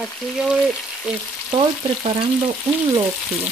Aquí yo estoy preparando un locrio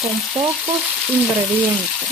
con pocos ingredientes.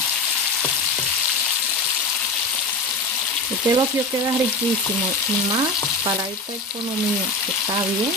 Este locrio queda riquísimo y más para esta economía está bien.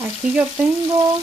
Aquí yo tengo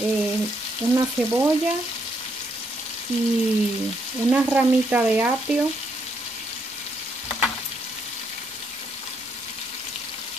eh, una cebolla y una ramita de apio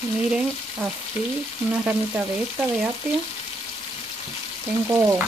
miren así una ramita de esta de apio. Tengo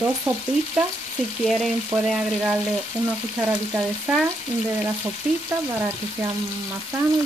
dos sopitas si quieren pueden agregarle una cucharadita de sal de la sopita para que sea más sano.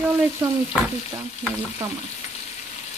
Yo le echo mi sopita me gusta más.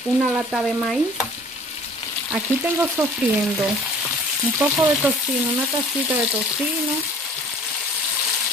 Una lata de maíz. Aquí tengo sofriendo un poco de tocino una tacita de tocino.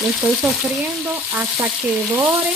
Lo estoy sofriendo hasta que dore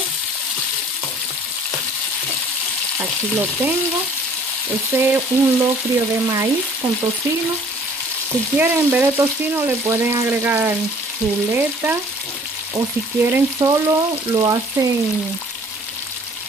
aquí lo tengo. Este es un locrio de maíz con tocino. Si quieren en vez de tocino le pueden agregar chuleta. O si quieren solo lo hacen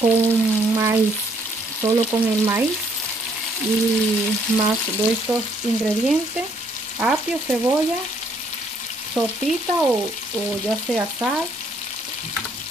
con maíz. Solo con el maíz. Y más de estos ingredientes. Apio cebolla sopita o, ya sea sal.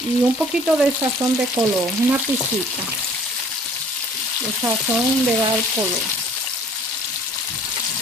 Y un poquito de sazón de color una pizquita el sazón le da el color.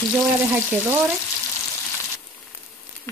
Y yo voy a dejar que dore.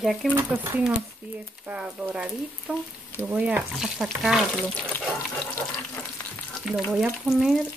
Ya que mi tocino así está doradito yo voy a, sacarlo. Lo voy a poner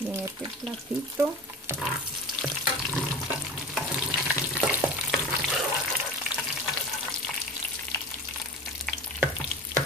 en este platito.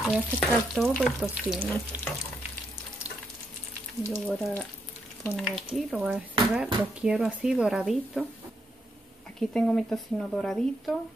Voy a sacar todo el tocino lo voy a poner aquí lo voy a cerrar lo quiero así doradito. Aquí tengo mi tocino doradito.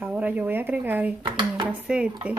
Ahora yo voy a agregar en el aceite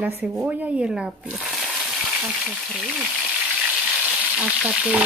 la cebolla y el apio. A sofreír hasta que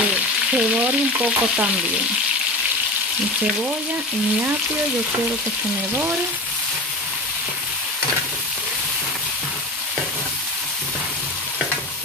se dore un poco también. Mi cebolla y mi apio yo quiero que se me dore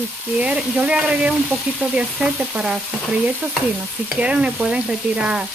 si yo le agregué un poquito de aceite para sofreír el tocino. Si quieren le pueden retirar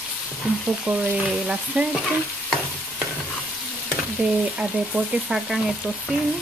un poco del aceite de, después que sacan el tocino.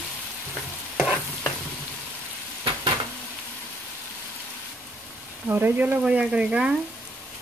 Ahora yo le voy a agregar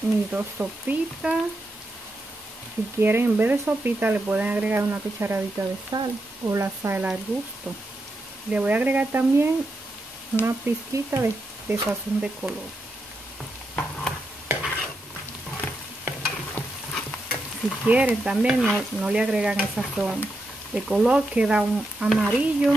mis dos sopitas. Si quieren, en vez de sopita, le pueden agregar una cucharadita de sal o la sal al gusto. Le voy a agregar también una pizquita de, sazón de color. Si quieren también no, le agregan el sazón de color queda un amarillo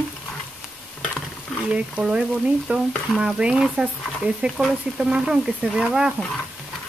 y el color es bonito. Más ven esas, ese colorcito marrón que se ve abajo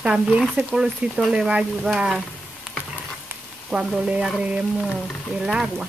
también ese colorcito le va a ayudar cuando le agreguemos el agua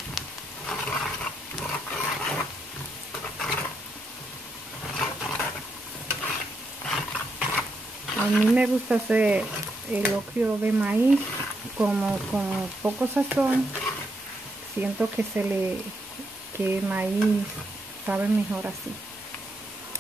a mí me gusta hacer el locrio de maíz como con poco sazón. Siento que se le que el maíz sabe mejor así.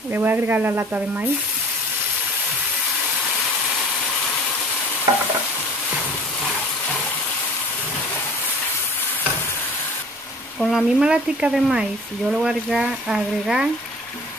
Le voy a agregar la lata de maíz. Con la misma latica de maíz yo le voy a agregar, agregar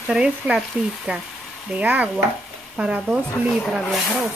tres laticas de agua para 2 libras de arroz.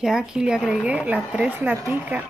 Ya aquí le agregué las tres laticas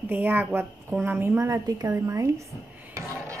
de agua con la misma latica de maíz.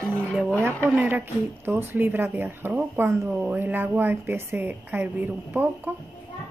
Y le voy a poner aquí 2 libras de arroz cuando el agua empiece a hervir un poco.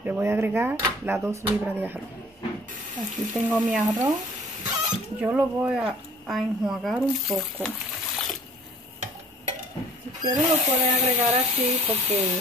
Le voy a agregar las 2 libras de arroz. Aquí tengo mi arroz. Yo lo voy a, a enjuagar un poco. Si quieren lo pueden agregar así porque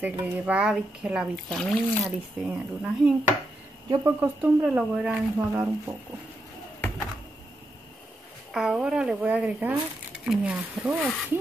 se le va que la vitamina, dice alguna gente. Yo por costumbre lo voy a enjuagar un poco. Ahora le voy a agregar mi arroz aquí.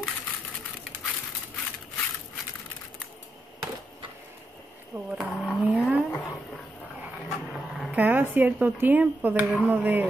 Cada cierto tiempo debemos de,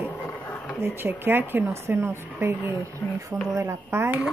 de chequear que no se nos pegue en el fondo de la paila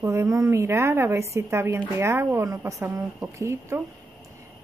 podemos mirar a ver si está bien de agua o nos pasamos un poquito.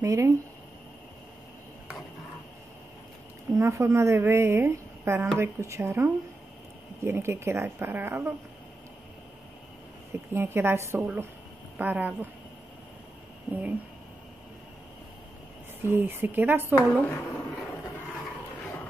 Miren. Una forma de ver parando el cucharón. Tiene que quedar parado. Se tiene que quedar solo parado. Miren. Si se queda solo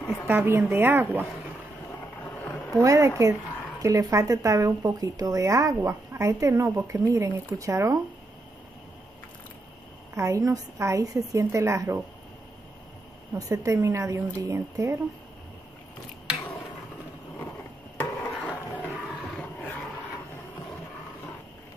está bien de agua. Puede que, que le falte tal vez un poquito de agua. A este no porque miren el cucharón ahí, nos, ahí se siente el arroz. No se termina de un día entero.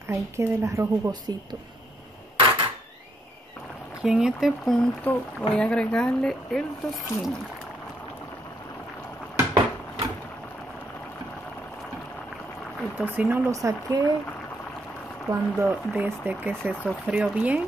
Ahí queda el arroz jugosito. Y en este punto voy a agregarle el tocino el tocino lo saqué cuando desde que se sofrió bien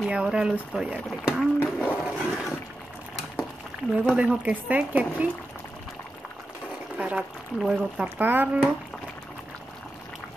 y ahora lo estoy agregando. Luego dejo que seque aquí para luego taparlo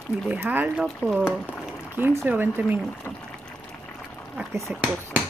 y dejarlo por 15 o 20 minutos a que se cosa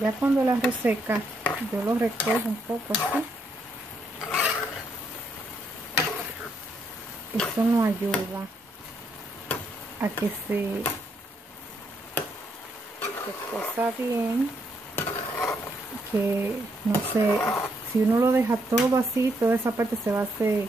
ya cuando la reseca yo lo recojo un poco así esto no ayuda a que se, cosa bien que no sé si uno lo deja todo así toda esa parte se va a hacer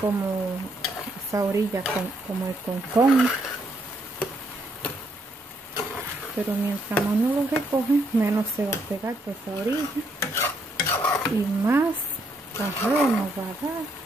como esa orilla como el concón. Pero mientras más no lo recoge menos se va a pegar por esa orilla. Y más arroz nos va a dar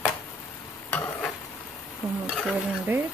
como pueden ver.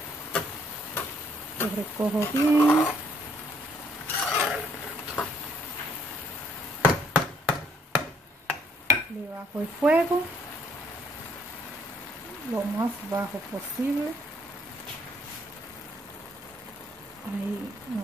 Lo recojo bien. Le bajo el fuego lo más bajo posible. Ahí no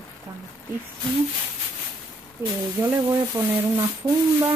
eh, yo le voy a poner una funda.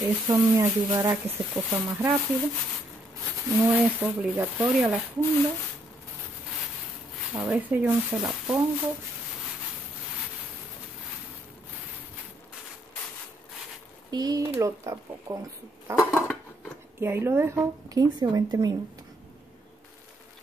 Eso me ayudará a que se coja más rápido no es obligatoria la funda. A veces yo no se la pongo. Y lo tapo con su tapa y ahí lo dejo 15 o 20 minutos.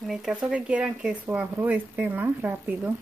En el caso que quieran que su arroz esté más rápido,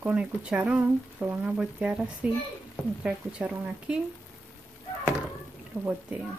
con el cucharón lo van a voltear así, entra el cucharón aquí, lo voltean.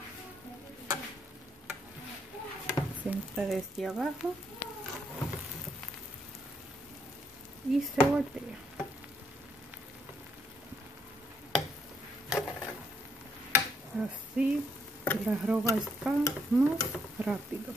Siempre desde abajo y se voltea. Así el arroz está más rápido.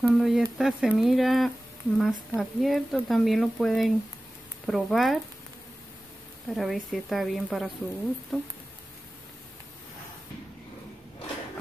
cuando ya está se mira más abierto también lo pueden probar para ver si está bien para su gusto.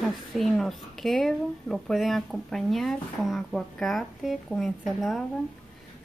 Así nos queda lo pueden acompañar con aguacate con ensalada.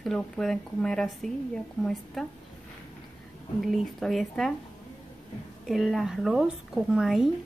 Se lo pueden comer así ya como está. Y listo ahí está. El arroz con maíz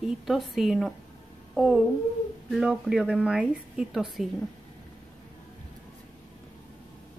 y tocino. O locrio de maíz y tocino.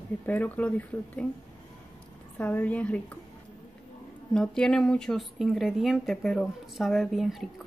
Espero que lo disfruten. Sabe bien rico. No tiene muchos ingredientes, pero sabe bien rico.